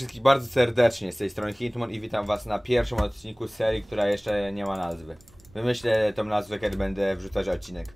Wszystkich bardzo serdecznie z tej strony Hitmon i witam was na pierwszym odcinku serii, która jeszcze nie ma nazwy. Wymyślę tą nazwę, kiedy będę wrzucać odcinek.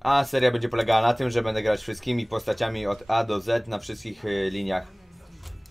A seria będzie polegała na tym, że będę grać wszystkimi postaciami od A do Z na wszystkich y, liniach.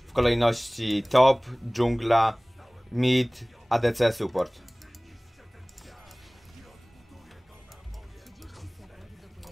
W kolejności top, dżungla, mid, ADC support.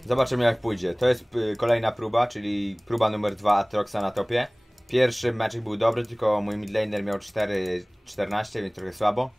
Zobaczymy jak pójdzie. To jest y, kolejna próba, czyli próba numer 2 Atroxa na topie. Pierwszy meczek był dobry, tylko mój midlaner miał 4-14, więc trochę słabo.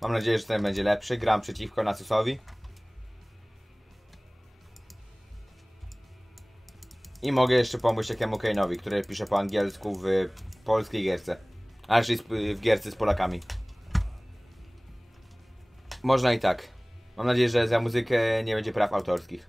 Mam nadzieję, że ten będzie lepszy. Gram przeciwko Nasusowi. I mogę jeszcze pomóc takiemu Kane'owi, który pisze po angielsku w polskiej gierce. Czyli sp- w gierce z Polakami. Można i tak. Mam nadzieję, że za muzykę nie będzie praw autorskich.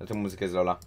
Za tę muzykę z Lola.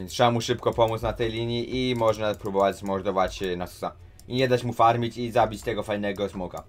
Więc trzeba mu szybko pomóc na tej linii i można próbować zmordować e, Nasusa. I nie dać mu farmić i zabić tego fajnego smoka.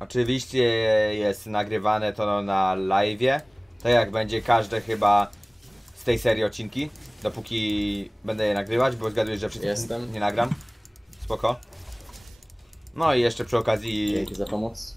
Oczywiście jest nagrywane to na live'ie. Tak jak będzie każde chyba z tej serii odcinki. Dopóki będę je nagrywać, bo zgaduję, że wszystkich Jestem. nie nagram. Spoko. No i jeszcze przy okazji Dzięki za pomoc.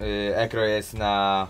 y, Ekro jest na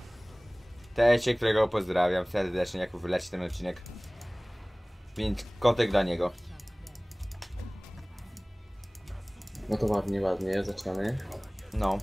TS-ie, którego pozdrawiam serdecznie, jak wyleci ten odcinek. Więc kotek dla niego. No to ładnie, ładnie, zaczynamy. No.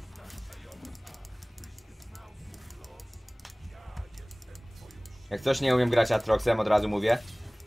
Jak coś nie umiem grać Atroxem, od razu mówię.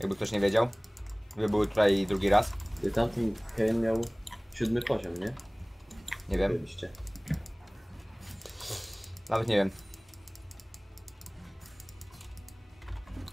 Jakby ktoś nie wiedział. By był tutaj drugi raz. Ty tamten Kane miał siódmy poziom, nie? Nie wiem. Nawet nie wiem.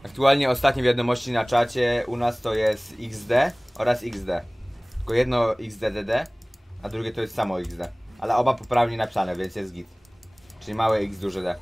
Aktualnie ostatnie wiadomości na czacie u nas to jest XD oraz XD. Tylko jedno XDDD, a drugie to jest samo XD. Ale oba poprawnie napisane, więc jest git. Czyli małe X, duże D.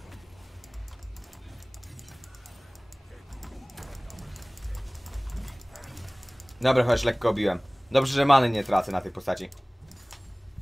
Dobra, chociaż lekko obiłem. Dobrze, że many nie tracę na tej postaci.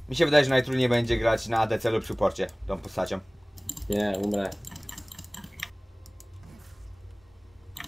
Mi się wydaje, że najtrudniej będzie grać na ADC lub supporcie tą postacią. Nie, umrę.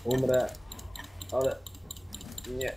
Umrę. Ale... Nie.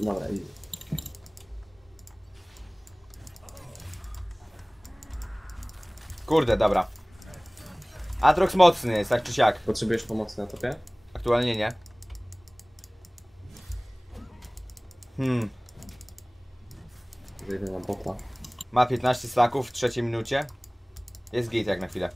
Dobra, easy. Kurde, dobra. Atrox mocny jest, tak czy siak. Potrzebujesz pomocy na topie? Aktualnie nie. Hmm. Zejdę na bota. Ma 15 staków w trzeciej minucie. Jest gate jak na chwilę.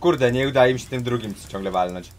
Kurde, nie udaje mi się tym drugim ciągle walnąć.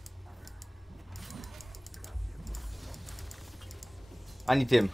Ani tym.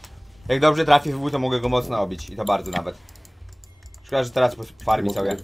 Jak dobrze trafię w W, to mogę go mocno obić. I to bardzo nawet. Szkoda, że teraz farmi sobie.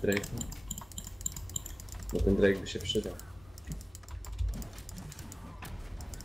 Bo ten Drake by się przydał.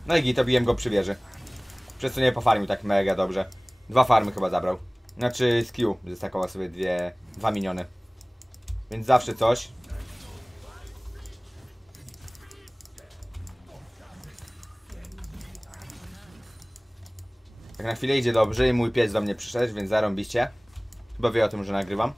No i git, obiłem go przy wieży. Przez co nie pofarmił tak mega dobrze. Dwa farmy chyba zabrał. Znaczy z Q zestakował sobie dwie, dwa miniony. Więc zawsze coś. Tak na chwilę idzie dobrze i mój pies do mnie przyszedł, więc zarąbiście. Chyba wie o tym, że nagrywam.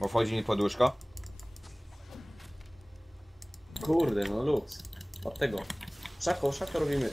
Bo wchodzi mi pod łóżko. Kurde, no luz. Od tego. Szako, szako robimy.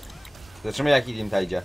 Zobaczymy jaki team ta idzie.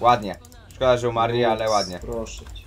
Ładnie. Szkoda, że umarli, ale ładnie. Proszę cię.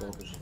Dobrze.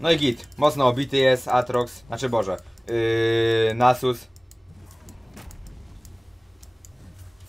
No i git. Mocno obity jest Atrox. Znaczy Boże. Yy, Nasus.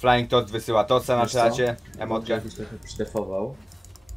Flying Tot wysyła Toca na Wiesz czacie. Emotkę. jakiś trochę przydefował,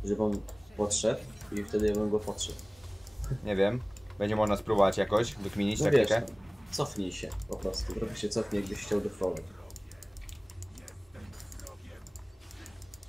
żeby on podszedł i wtedy ja bym go podszedł. Nie wiem. Będzie można spróbować jakoś wykminić No wiesz, taktykę. no, cofnij się po prostu, trochę się cofnij jakbyś chciał defować.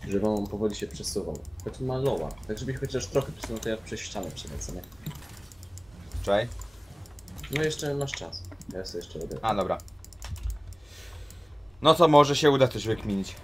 Żeby on powoli się przesuwał. Choć ma lowa, tak żebyś chociaż trochę przesunął, to ja przez ścianę przelecę, nie? Czekaj. No jeszcze masz czas. Ja sobie jeszcze robię. A, dobra. No to może się uda coś wykminić.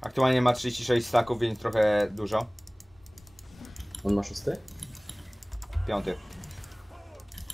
Aktualnie ma 36 staków, więc trochę dużo. On ma szósty? Piąty.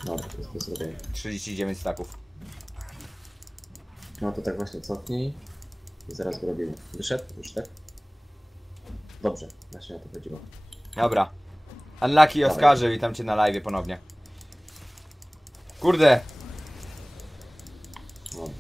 Dobra, to jest do zrobienia. 39 staków. No to tak właśnie cofnij. Zaraz go robimy. Wyszedł? Już tak? Dobrze, właśnie o to chodziło. Dobra. Unlucky Oskarze, witam cię na live ponownie. Kurde, Dobra.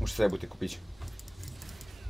muszę sobie buty kupić.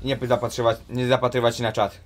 I nie zapatrywać, nie zapatrywać się na czat.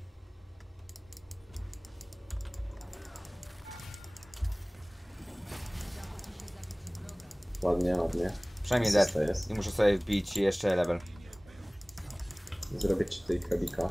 Ładnie, ładnie. Przynajmniej Co dead. jest? I muszę sobie wbić jeszcze level. Zrobię ci tutaj krabika.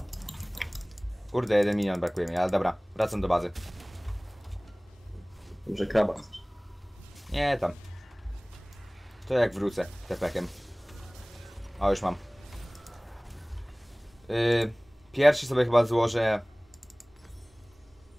Kurde, jeden minion brakuje mi, ale dobra, wracam do bazy. Może kraba chcesz? Nie tam. To jak wrócę tepekiem. O, już mam. Yy, pierwszy sobie chyba złożę...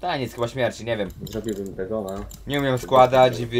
Taniec chyba śmierci, nie wiem. Zrobiłbym dragona. Nie umiem składać w,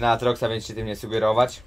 na Atroxa, więc się tym nie sugerować.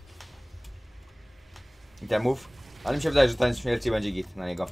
Itemów. Ale mi się wydaje, że taniec śmierci będzie git na niego.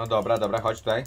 No dobra, dobra, chodź tutaj.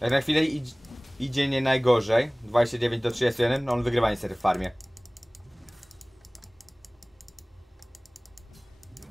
Jak na chwilę idź, idzie nie najgorzej. 29 do 31, no on wygrywa niestety w farmie.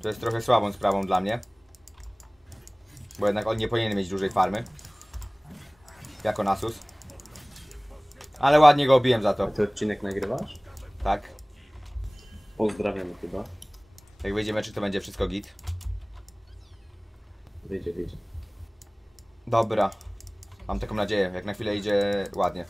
To jest trochę słabą sprawą dla mnie. Bo jednak on nie powinien mieć dużej farmy. Jako Nasus. Ale ładnie go obiłem za A to. ty odcinek nagrywasz? Tak. Pozdrawiam chyba. Jak wyjdziemy, czy to będzie wszystko git. Wyjdzie, wyjdzie. Dobra. Mam taką nadzieję. Jak na chwilę idzie ładnie.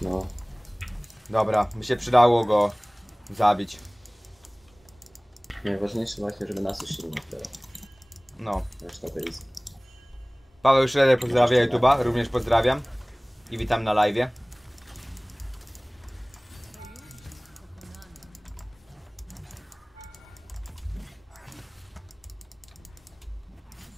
No. Dobra, mi się przydało go zabić. Najważniejsze właśnie, żeby nas już silny teraz. No. Reszta to jest. Paweł Schroeder pozdrawia YouTube'a, również pozdrawiam. I witam na live.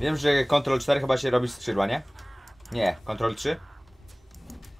Wiem, że Ctrl 4 chyba się robi skrzydła, nie? Nie, Ctrl 3?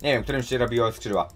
Nie wiem, którym się robiło skrzydła.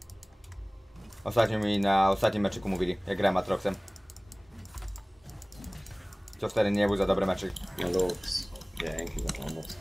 Ostatnio mi na ostatnim meczyku mówili, jak grałem Atroxem. Co wtedy nie był za dobry meczyk. Dzięki za pomoc.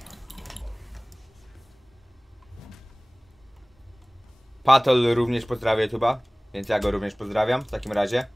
Patol również pozdrawia YouTube'a, więc ja go również pozdrawiam w takim razie.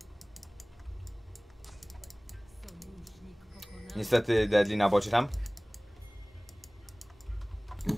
Niestety Deadly na bocie tam.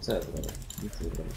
Co ja zrobię? Nic nie zrobię.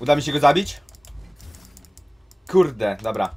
Uda mi się go zabić? Kurde, dobra.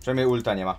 Przynajmniej ulta nie ma.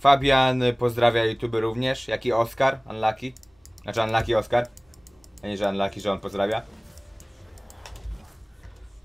Fabian pozdrawia YouTube również, jak i Oscar, Unlucky. Znaczy Unlucky Oscar. A nie, że Unlucky, że on pozdrawia.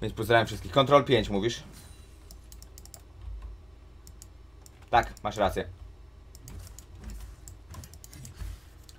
Więc pozdrawiam wszystkich. Control 5 mówisz? Tak, masz rację.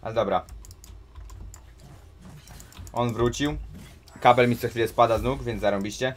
Ale dobra. On wrócił. Kabel mi co chwilę spada z nóg, więc zarąbiście.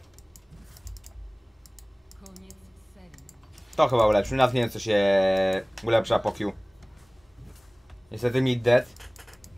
To chyba ulepszył. Nawet nie wiem co się ulepsza po Q. Niestety mid dead.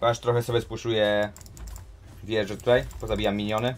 Aż trochę sobie spuszuję wieżę tutaj. Pozabijam miniony.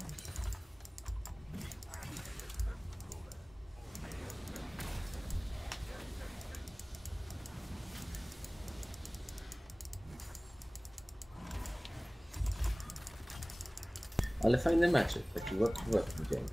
Ale fajny meczek, taki łeb w łeb widziałem.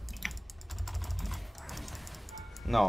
No.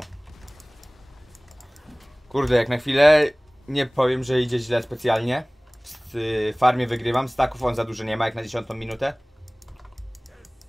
Kurde, jak na chwilę nie powiem, że idzie źle specjalnie. W y, farmie wygrywam. Staków on za dużo nie ma, jak na 10 minutę.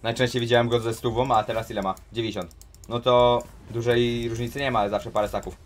Najczęściej widziałem go ze stówą, a teraz ile ma? 90. No to dużej różnicy nie ma, ale zawsze parę staków.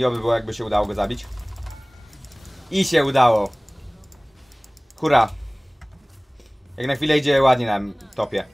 Miło by było, jakby się udało go zabić. I się udało. Hurra. Jak na chwilę idzie ładnie na topie.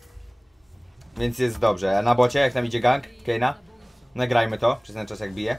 Więc jest dobrze. A na bocie, jak nam idzie gang, Keina, nagrajmy to przez ten czas jak bije.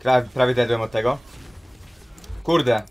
Pra, prawie dedłem od tego. Kurde.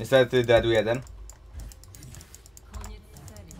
Niestety deadu jeden.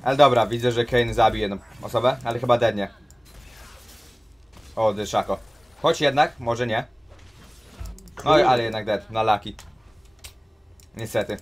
Ale dobra, widzę, że Kane zabił jedną osobę, ale chyba deadnie. O, dyszako. Chodź jednak, może nie. No ale jednak dead, na laki. Niestety.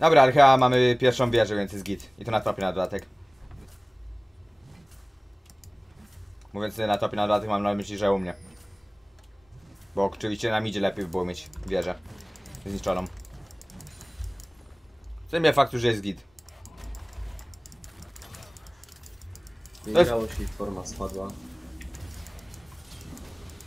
Dobra, ale chyba mamy pierwszą wieżę, więc jest git. I to na topie na dodatek. Mówiąc na topie na dodatek mam na myśli, że u mnie. Bo oczywiście na midzie lepiej by było mieć wieżę zniszczoną. Co nie faktu, że jest git. Nie grało się i forma spadła.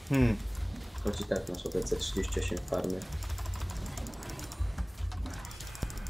Hmm. Choć i tak masz OTC 38 farmy.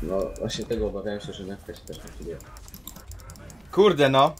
No właśnie tego obawiałem się, że nefka się też aktywuje. Kurde no.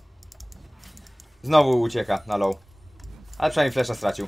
Znowu ucieka na low. Ale przynajmniej flesza stracił.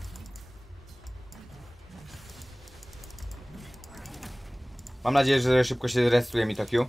Mam nadzieję, że szybko się restuje mi to Q.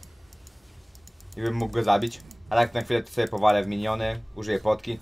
I bym mógł go zabić. A tak na chwilę to sobie powalę w miniony, użyję potki.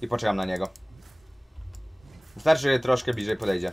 I poczekam na niego. Wystarczy, że troszkę bliżej podejdzie.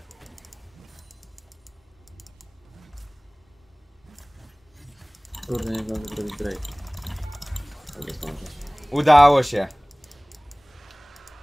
Kurde, nie wiem, zrobić break. Zdążę. Udało się.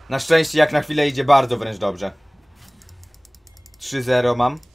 Na szczęście jak na chwilę idzie bardzo wręcz dobrze. 3-0 mam.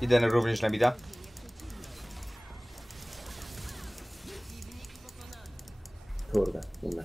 Idę również na mida. Kurde, umrę.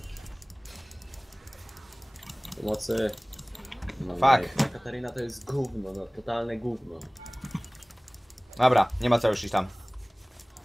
Pomocy. No, Fuck. Katarina to jest gówno, no totalne gówno. Dobra, nie ma co już iść tam.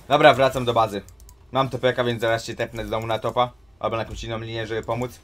Dobra, wracam do bazy. Mam TPK, więc zaraz się tepnę z domu na topa. Albo na jakąś inną linię, żeby pomóc.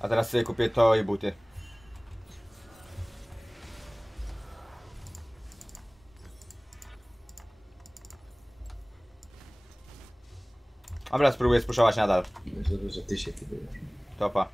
A teraz sobie kupię to i buty. Dobra, spróbuję spuszować nadal. Myślę, że ty się kidujesz. Topa.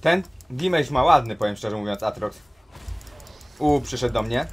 Ten damage ma ładny, powiem szczerze mówiąc, Atrox. U, przyszedł do mnie.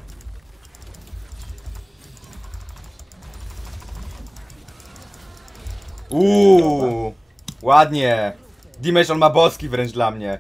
Uuu, ładnie. Damage on ma boski wręcz dla mnie.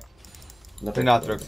Ten. Atrox.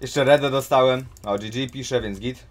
Jeszcze Reda dostałem. O, GG pisze, więc git.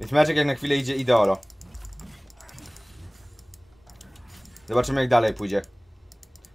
Więc meczek jak na chwilę idzie ideolo. Zobaczymy jak dalej pójdzie.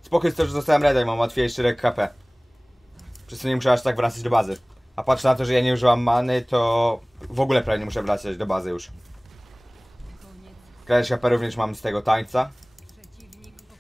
Spoko jest to, że dostałem Reda i mam łatwiejszy rek KP. Przez co nie muszę aż tak wracać do bazy. A patrz na to, że ja nie używam many, to w ogóle prawie nie muszę wracać do bazy już. Krajesz KP również mam z tego tańca.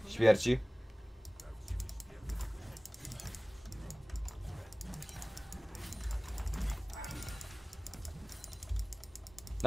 Śmierci.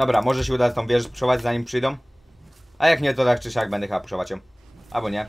Dobra, może się uda tą wieżę puszować zanim przyjdą. A jak nie, to tak czy siak będę chyba puszować ją. Albo nie.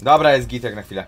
Dobra, jest git jak na chwilę.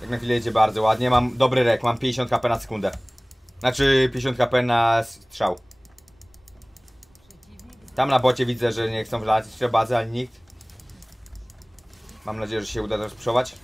Jak na chwilę idzie bardzo ładnie. Mam dobry rek, mam 50 kp na sekundę. Znaczy 50 kp na strzał. Tam na bocie widzę, że nie chcą wlać jeszcze bazy, ale nikt. Mam nadzieję, że się uda sprzedawać.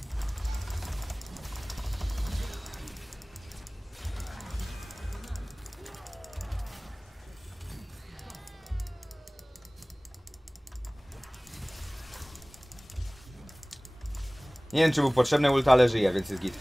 Nie wiem, czy był potrzebny ult, ale żyje, więc jest git.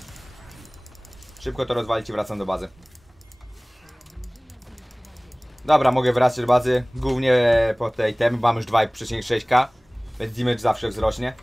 Szybko to rozwalić i wracam do bazy. Dobra, mogę wracać do bazy. Głównie po tej temy mam już 2,6k, więc damage zawsze wzrośnie.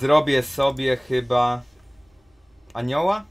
Zrobię sobie chyba... Anioła?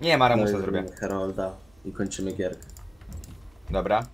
Nie, Maramusa No zrobię. Herolda i kończymy gierkę. Dobra.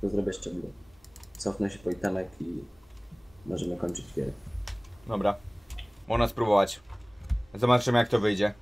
To zrobię szczegóły. Cofnę się po itemek i możemy kończyć gierkę. Dobra. Można spróbować. Zobaczymy jak to wyjdzie.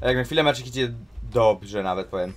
A Jak na chwilę meczek idzie dobrze nawet powiem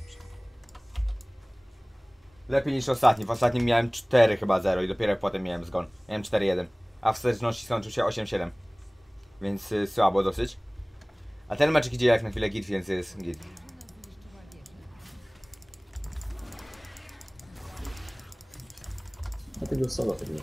lepiej niż ostatni. W ostatnim miałem 4 chyba 0 i dopiero potem miałem zgon. Miałem 4-1. A w styczności skończył się 8-7. Więc y, słabo dosyć. A ten meczek idzie jak na chwilę git, więc jest git. A ty solo tego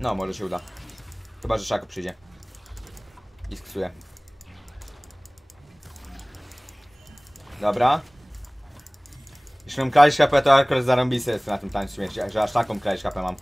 No, może się uda. Chyba, że Szako przyjdzie. I sksuje. Dobra. Jeśli mam kralisz HP, to akurat zarąbisty jest na tym tańcu śmierci, że aż taką kralisz HP mam.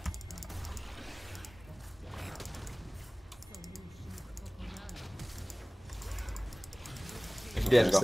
Bierz go.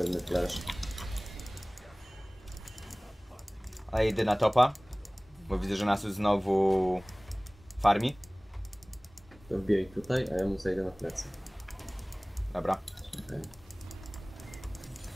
A idę na topa. Bo widzę, że nas znowu farmi. To wbijaj tutaj, a ja mu zejdę na plecy. Dobra. Okej.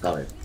Dawaj.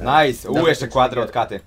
Nice! U, Dawaj, jeszcze kończymy kwadro od katy.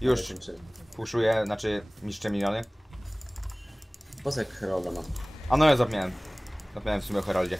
Już kończymy. puszuję, znaczy niszczę miniony. Po co jak Herolda mam? A no ja zapomniałem. Zapomniałem w sumie o Heroldzie.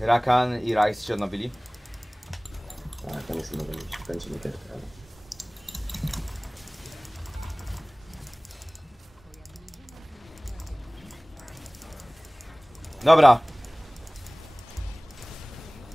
Rakan i Rice się odnowili. Tak, jest nowy mieć. Kończymy gierkę, ale... Dobra,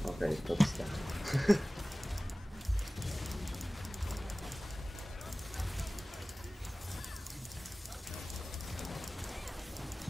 Okej, to jest tak.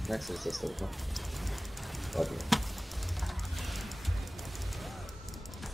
Jak sobie został to? Ładnie.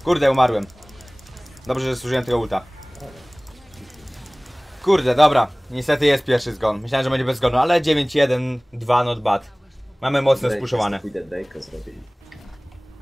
kurde umarłem. Dobrze, że służyłem tego ulta. Kurde, dobra. Niestety jest pierwszy zgon. Myślałem, że będzie bez zgonu, ale 9-1, 2 not bad. Mamy mocno Drake- spuszowane. Pójdę Drake'a zrobili.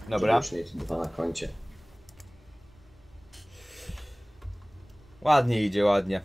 Dobra. Żeby już mieć dwa na koncie. Ładnie idzie, ładnie.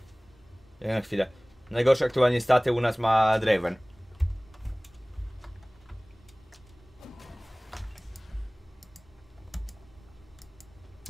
Na chwilę. Najgorsze aktualnie staty u nas ma Draven.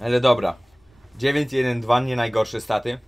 Ale dobra. 9-1-2 nie najgorsze staty.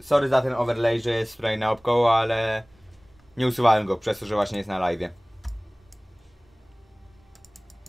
Sorry za ten overlay, że jest spray naokoło, ale nie usuwałem go przez to, że właśnie jest na live.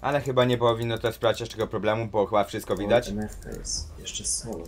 Ale chyba nie powinno to sprawiać jeszcze tego problemu, bo chyba wszystko widać. MFK jest. Jeszcze solo.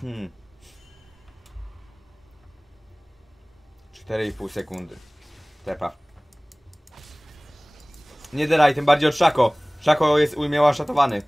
Hmm. 4,5 sekundy. Tepa. Nie deraj, tym bardziej od Szako. Szako jest umiała szatowany.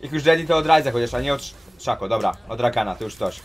Jak już Jelly to od Ryza chociaż, a nie od Sz- Szako. Dobra, od Rakana, to już coś.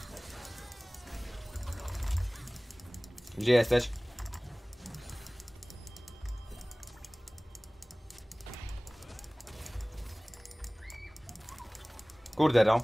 Gdzie jesteś? Kurde no.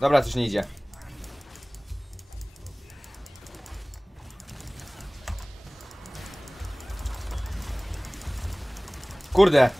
Dobra, coś nie idzie. Kurde.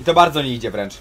I to bardzo nie idzie wręcz.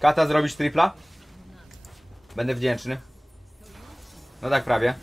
Kata zrobić tripla? Będę wdzięczny. No tak prawie.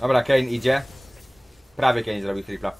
Dobra, Kane idzie. Prawie Kane zrobił tripla.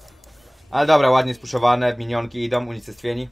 Ale dobra, ładnie spuszowane, minionki idą, unicestwieni.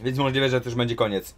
Więc możliwe, że to już będzie koniec.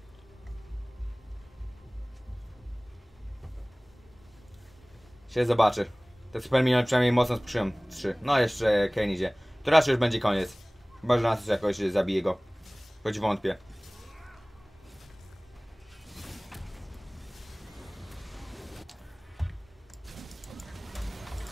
Się zobaczy. Te super miniony przynajmniej mocno spuszują. Trzy. No jeszcze Kane idzie. To raczej już będzie koniec. Chyba, że nas jakoś zabije go. Choć wątpię.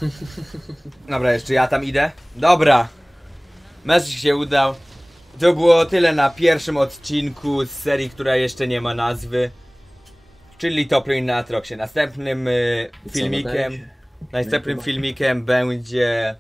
Dobra, jeszcze ja tam idę. Dobra. Mecz się udał. To było tyle na pierwszym odcinku z serii, która jeszcze nie ma nazwy. Czyli Top Lane na Atroxie. Następnym y, filmikiem. Następnym filmikiem będzie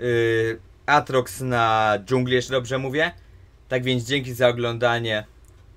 y, Atrox na dżungli, jeszcze dobrze mówię. Tak więc dzięki za oglądanie.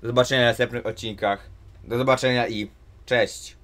Do zobaczenia w następnych odcinkach. Do zobaczenia i cześć.